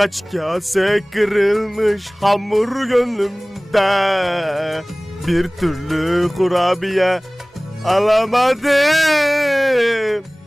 Kaç kase kırılmış hamur gönlümde. Bir türlü kurabiye alamadım.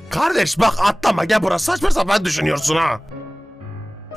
Kardeş bak atlama gel burası saçma sapan düşünüyorsun ha.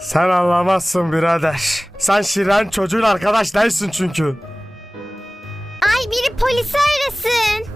Sen anlamazsın birader. Sen Şiren çocuğun arkadaş değilsin çünkü. Ay biri polisi arasın.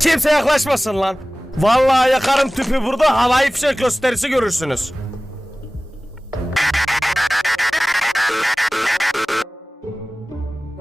Kimse yaklaşmasın lan. Vallahi yakarım tüpü burada havai fişek gösterisi görürsünüz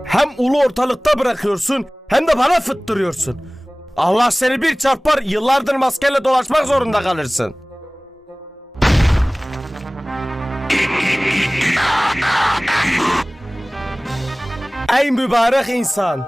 Hem ulu ortalıkta bırakıyorsun hem de bana fıttırıyorsun. Allah seni bir çarpar yıllardır maskeyle dolaşmak zorunda kalırsın. Ey mübarek insan!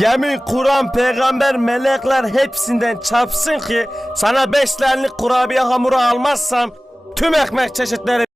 Yemin Kur'an, peygamber, melekler hepsinden çarpsın ki sana beş lenlik kurabiye hamuru almazsam tüm ekmek çeşitleri